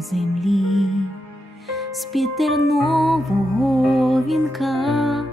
землі, з під тернового вінка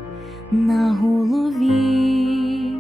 на голові.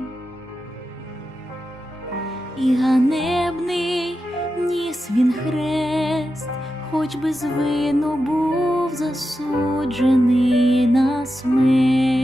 І ганебний ніс він хрест, хоч би звину був засуджений на смерть.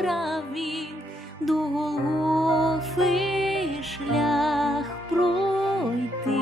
Обрав він до Голгофи шлях пройти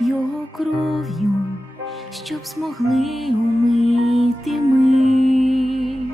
його кров'ю, щоб змогли умити ми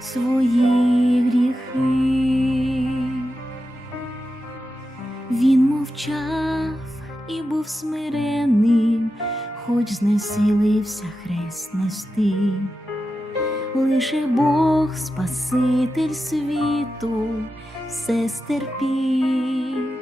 свої гріхи. Він мовчав і був смиренним, хоч знесилився хрест нести. Лише Бог, Спаситель світу, все стерпів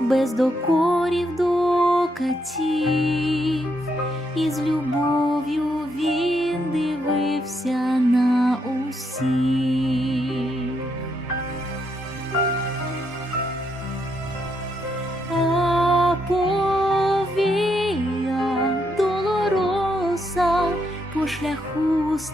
без докорів до катів, і з любов'ю він дивився на усіх.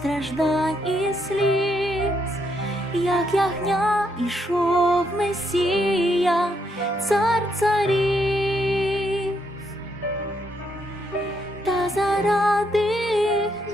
Страждань і сліз, як ягня ішов Месія, цар царів, та заради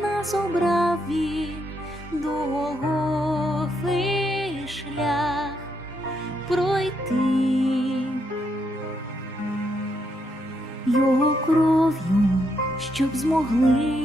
нас обрав він до шлях пройти. Його кров'ю, щоб змогли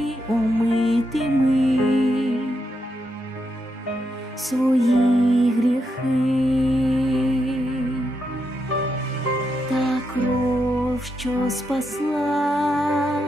що спасла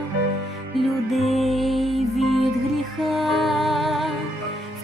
людей від гріха,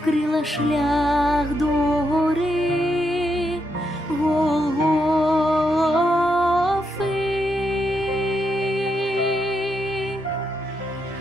вкрила шлях до гори Голгофи.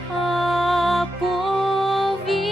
А повія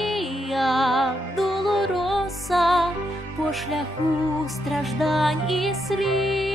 долороса по шляху страждань і сліз,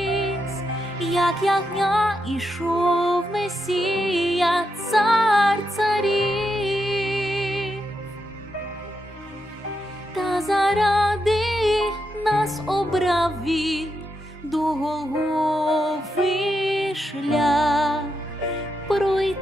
як ягня ішов Месія, цар царів, та заради нас обрав він до Голгофи шлях пройти.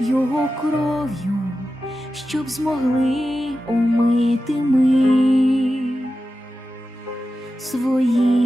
Його кров'ю, щоб змогли омити ми свої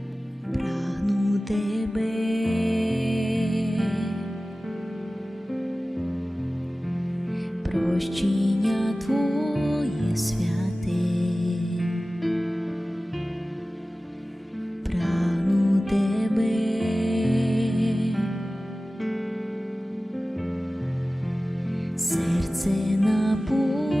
серце на полі.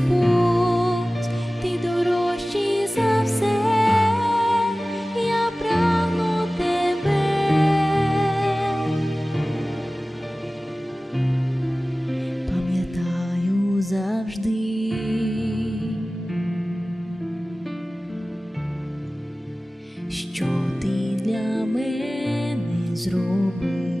що ти для мене зробиш?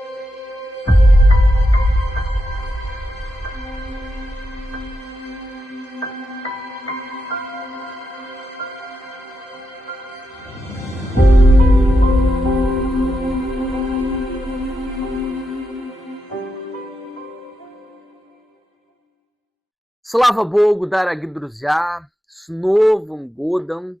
Slava Bogu, Dara Gidruzia, Snovom Godam,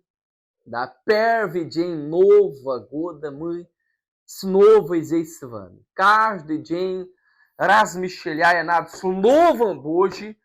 da Pervidjen Nova Godam, Snova Izeisevan, Každidjen Razmišljaja nad Snovom Boji,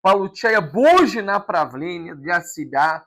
Paluchaia Boji na Pravlenia, для себя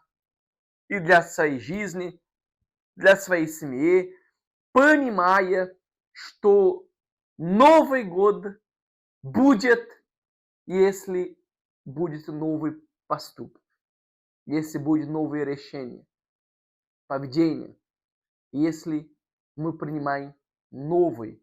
и для своей жизни, для своей семьи, понимая, что Новый год будет, если будет новый поступ, если будет новое решение, поведение, если мы принимаем новые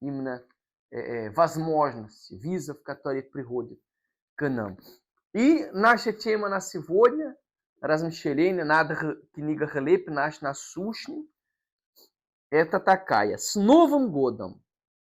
именно э, э, возможности, визов, которые приходят к нам. И наша тема на сегодня – размышление над книгой «Хлеб наш насущный» – это такая. С Новым годом!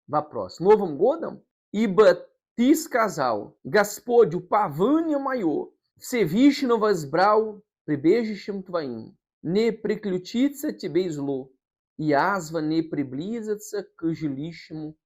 Вопрос. С Новым годом! Ибо ты сказал, Господь, упование мое, Всевышнего избрал прибежищем твоим. Не приключится тебе зло, и язва не приблизится к жилищему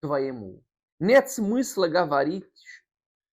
твоему. Нет смысла говорить,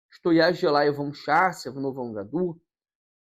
что я желаю вам счастья в новом году.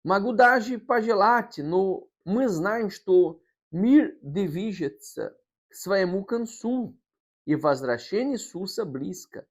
Могу даже пожелать, но мы знаем, что мир движется к своему концу, и возвращение Иисуса близко.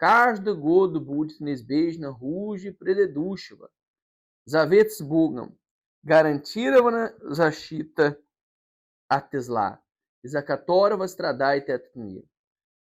Каждый год будет неизбежно хуже предыдущего. Завет с Богом. Гарантирована защита от зла, из-за которого страдает этот мир.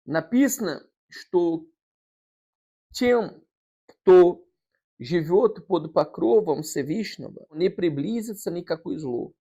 Написано, что тем, кто живет под покровом Всевышнего, не приблизится никакое зло.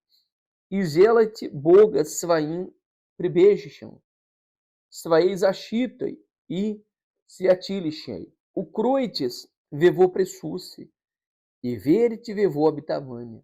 И сделайте Бога своим прибежищем, своей защитой и святилищем. Укройтесь в Его присутствии и верите в Его обетование.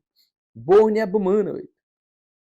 Бог не обманывает.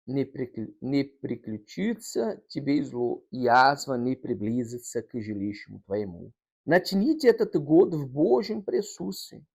Не, прикл- не приключится тебе зло, и язва не приблизится к жилищему твоему. Начните этот год в Божьем присутствии.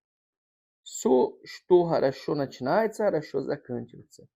Все, что хорошо начинается, хорошо заканчивается.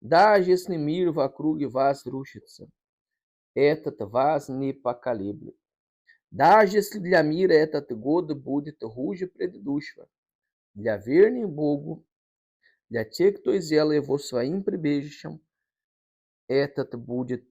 Даже если мир вокруг вас рушится, этот вас не поколеблет. Даже если для мира этот год будет хуже предыдущего, для верных Богу, для тех, кто сделал его своим прибежищем, этот будет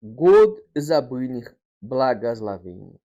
год забытых благословений.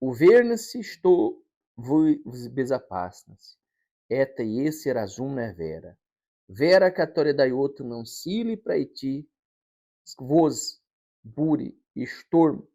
Уверенности, что вы в безопасности. Это и есть разумная вера. Вера, которая дает нам силы пройти сквозь бури и шторм,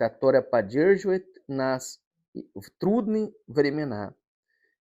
которая поддерживает нас в трудные времена.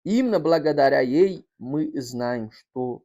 Именно благодаря ей мы знаем, что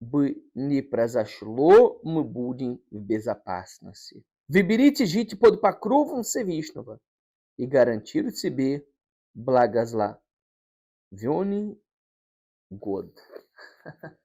бы ни произошло, мы будем в безопасности. Выберите жить под покровом Всевышнего и гарантируйте себе благословенный год.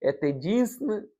Это единственный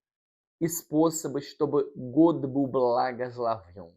из способов, чтобы год был благословен,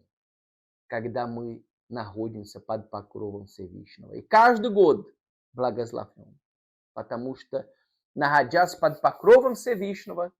когда мы находимся под покровом Всевышнего. И каждый год благословен, потому что, находясь под покровом Всевышнего,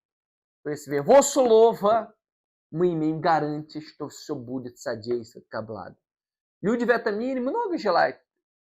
то есть в Его Слово, мы имеем гарантию, что все будет содействовать ко благу. Люди в этом мире много желают.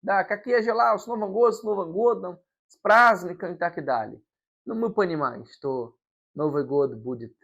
Да, как я желал с Новым годом, с Новым годом, с праздником и так и далее. Но мы понимаем, что Новый год будет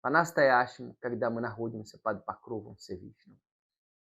по-настоящему, когда мы находимся под покровом Всевышнего.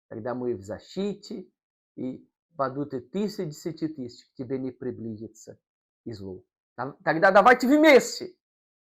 Когда мы в защите, и падут и тысячи, десяти тысяч, к тебе не приблизится и зло. Там- Тогда давайте вместе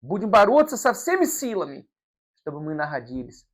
будем бороться со всеми силами, чтобы мы находились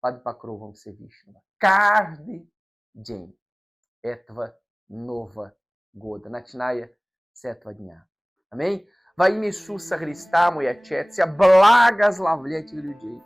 под покровом Всевышнего. Каждый день этого Нового года, начиная с этого дня. Амém? Во имя Иисуса Христа, мой Отец, я благословляю этих людей.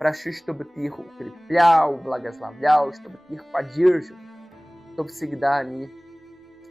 Прошу, чтобы ты их укреплял, благословлял, чтобы ты их поддерживал, чтобы всегда они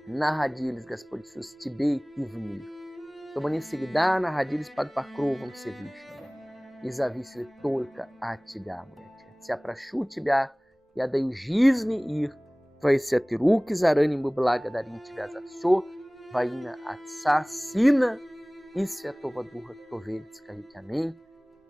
находились, Господь Иисус, в Тебе и Ты в них. Чтобы они всегда находились под покровом Всевышнего и зависели только от Тебя, мой Отец. Я прошу Тебя, я даю жизни их, в Твои святые руки заранее мы благодарим Тебя за все, во имя Отца, Сына isso é tova durra que to vedes caíte, amém?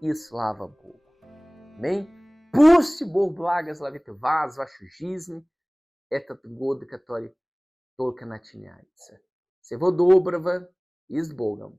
Isso lava bogo, amém? Puxe borblagas blagas lavete vas, vachugisne, etat godka tori tolka natinhaica. É. Se vodobrava, esbogam.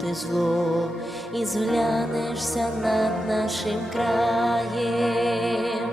ти зло і зглянешся над нашим краєм.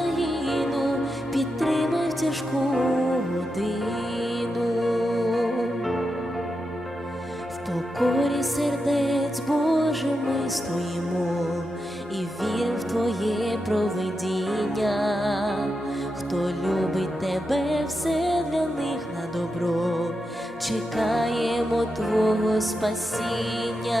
чекаємо Твого спасіння.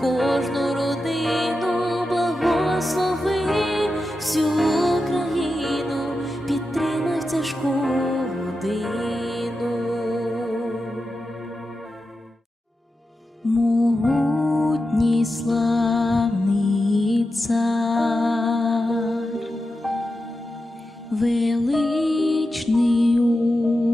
кожну.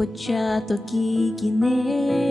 початок і кінець.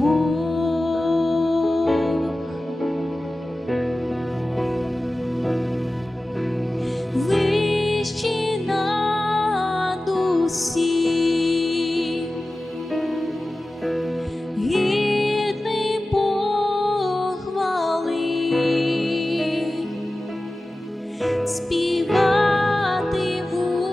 amor.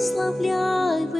прославляй.